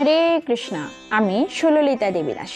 হরে কৃষ্ণা, আমি সুললিতা দেবী দাস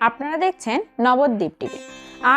আপনারা দেখছেন নবদ্বীপ টিভি।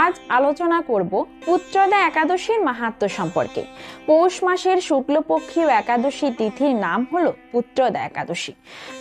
আজ আলোচনা করব পুত্রদা একাদশীর মাহাত্ম সম্পর্কে। পৌষ মাসের শুক্লপক্ষীয় একাদশী তিথির নাম হলো পুত্রদা একাদশী।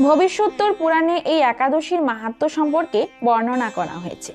ভবিষ্যোত্তর পুরাণে এই একাদশীর মাহাত্ম সম্পর্কে বর্ণনা করা হয়েছে।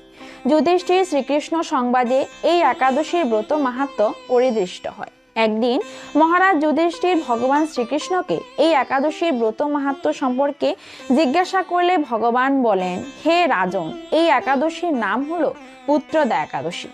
যুধিষ্ঠির শ্রীকৃষ্ণ সংবাদে এই একাদশীর ব্রত মাহাত্ম পরিদৃষ্ট হয়। একদিন মহারাজ যুধিষ্ঠির ভগবান শ্রীকৃষ্ণকে এই একাদশীর ব্রত মাহাত্ম সম্পর্কে জিজ্ঞাসা করলে ভগবান বলেন, হে রাজন, এই একাদশীর নাম হলো পুত্রদা একাদশী।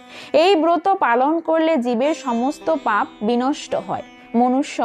এই ব্রত পালন করলে জীবের সমস্ত পাপ বিনষ্ট হয়, মনুষ্য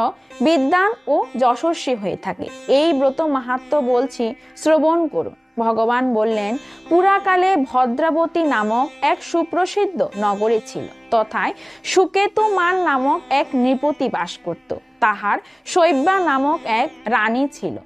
বিদ্যান ও যশস্বী হয়ে থাকে। এই ব্রত মাহাত্ম বলছি শ্রবণ করুন। ভগবান বললেন, পুরাকালে ভদ্রাবতী নামক এক সুপ্রসিদ্ধ নগরী ছিল। তথায় সুকেতু মান নামক এক নৃপতি বাস করত। তাহার শৈব্যা নামক এক রানী ছিল।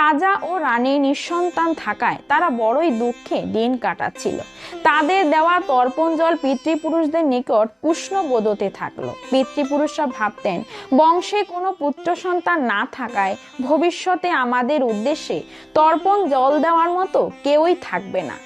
রাজা ও রানী নিঃসন্তান থাকায় তারা বড়ই দুঃখে দিন কাটাচ্ছিল। তাদের দেওয়া তর্পণ জল পিতৃপুরুষদের নিকট উষ্ণ বোধতে থাকল। পিতৃপুরুষরা ভাবতেন, বংশে কোনো পুত্র সন্তান না থাকায় ভবিষ্যতে আমাদের উদ্দেশ্যে তর্পণ জল দেওয়ার মতো কেউই থাকবে না।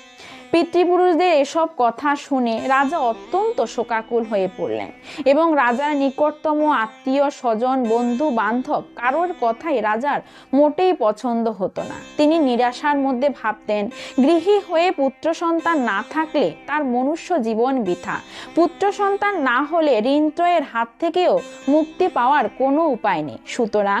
পিতৃপুরুষদের এসব কথা শুনে রাজা অত্যন্ত শোকাকুল হয়ে পড়লেন এবং রাজার নিকটতম আত্মীয়, স্বজন, বন্ধু, বান্ধব কারোর কথাই রাজার মোটেই পছন্দ হতো না। তিনি নিরাশার মধ্যে ভাবতেন, গৃহী হয়ে পুত্র সন্তান না থাকলে তার মনুষ্য জীবন বৃথা। পুত্র সন্তান না হলে ঋণত্রয়ের হাত থেকেও মুক্তি পাওয়ার কোনো উপায় নেই। সুতরাং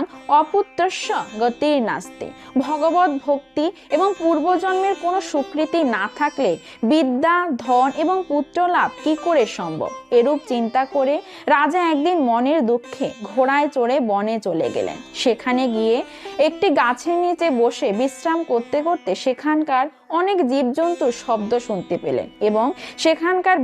অপুত্রস্য গতির নাস্তে। ভগবত ভক্তি এবং পূর্বজন্মের কোনো স্বীকৃতি না থাকলে বিদ্যা, ধন এবং পুত্র লাভ কি করে সম্ভব? এরূপ চিন্তা করে রাজা একদিন মনের দুঃখে ঘোড়ায় চড়ে বনে চলে গেলেন। সেখানে গিয়ে একটি গাছের নিচে বসে বিশ্রাম করতে করতে সেখানকার অনেক জীবজন্তুর শব্দ শুনতে পেলেন এবং সেখানকার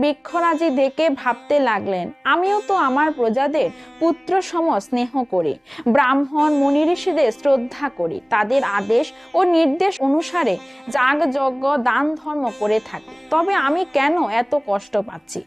বৃক্ষরাজি দেখে ভাবতে লাগলেন, আমিও তো আমার প্রজাদের পুত্র সম স্নেহ করি, ব্রাহ্মণ মুনি ঋষিদের শ্রদ্ধা করি, তাদের আদেশ ও নির্দেশ অনুসারে যাগ যজ্ঞ, দান ধর্ম করে থাকি। তবে আমি কেন এত কষ্ট পাচ্ছি?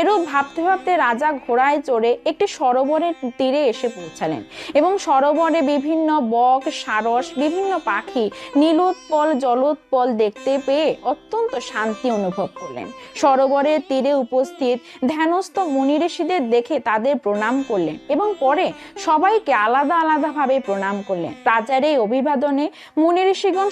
এরূপ ভাবতে ভাবতে রাজা ঘোড়ায় চড়ে একটি সরোবরের তীরে এসে পৌঁছালেন এবং সরোবরে বিভিন্ন বক, সারস, বিভিন্ন পাখি, নীলোৎপল, জলোৎপল দেখতে পেয়ে অত্যন্ত শান্তি অনুভব করলেন। সরোবরের তীরে উপস্থিত ধ্যানস্থ মুনি ঋষিদের দেখে তাদের প্রণাম করলেন এবং পরে সবাইকে আলাদা আলাদাভাবে প্রণাম করলেন। রাজার এই অভিবাদনে মুনি ঋষিগণ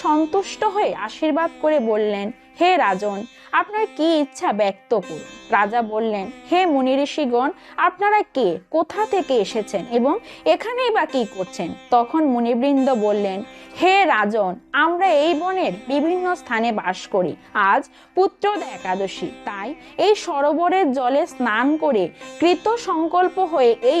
সন্তুষ্ট হয়ে আশীর্বাদ করে বললেন, হে রাজন, আপনার কি ইচ্ছা ব্যক্ত করুন? রাজা বললেন, হে মুনি ঋষিগণ, আপনারা কে? কোথা থেকে এসেছেন এবং এখানেই বা কি করছেন? তখন মুনিবৃন্দ বললেন, হে রাজন, আমরা এই বনের বিভিন্ন স্থানে বাস করি। আজ পুত্রদা একাদশী, তাই এই সরোবরের জলে স্নান করে কৃত সংকল্প হয়ে এই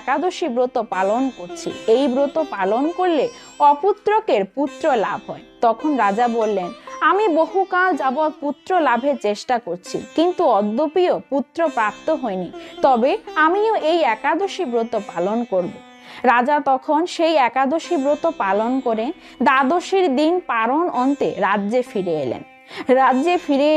একাদশী ব্রত পালন করছি। এই ব্রত পালন করলে অপুত্রকের পুত্র লাভ হয়। তখন রাজা বললেন, আমি বহুকাল যাবৎ পুত্র লাভের চেষ্টা করছি, কিন্তু অদ্যপিও পুত্র প্রাপ্ত হয়নি। তবে আমিও এই একাদশী ব্রত পালন করব। রাজা তখন সেই একাদশী ব্রত পালন করে দ্বাদশীর দিন পারণ অন্তে রাজ্যে ফিরে এলেন। রাজ্যে ফিরে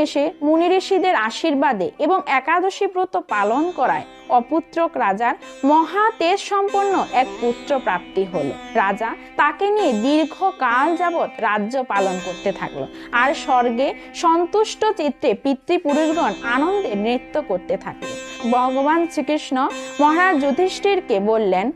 এসে মুনি ঋষিদের আশীর্বাদে এবং একাদশী ব্রত পালন করায় অপুত্রক রাজার মহা তেজ সম্পন্ন এক পুত্র প্রাপ্তি হলো। রাজা তাকে নিয়ে দীর্ঘকাল যাবৎ রাজ্য পালন করতে থাকল আর স্বর্গে সন্তুষ্ট চিত্তে পিতৃপুরুষগণ আনন্দে নৃত্য করতে থাকল। ভগবান শ্রীকৃষ্ণ মহারাজ যুধিষ্ঠিরকে বললেন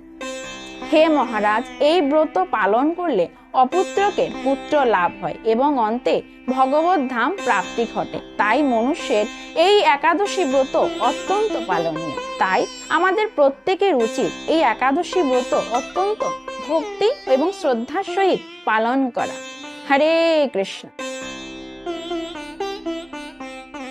হে মহারাজ, এই ব্রত পালন করলে অপুত্রকে পুত্র লাভ হয় এবং অন্তে ভগবত ধাম প্রাপ্তি ঘটে। তাই মনুষ্যের এই একাদশী ব্রত অত্যন্ত পালনীয়। তাই আমাদের প্রত্যেকের উচিত এই একাদশী ব্রত অত্যন্ত ভক্তি এবং শ্রদ্ধার সহিত পালন করা। হরে কৃষ্ণ।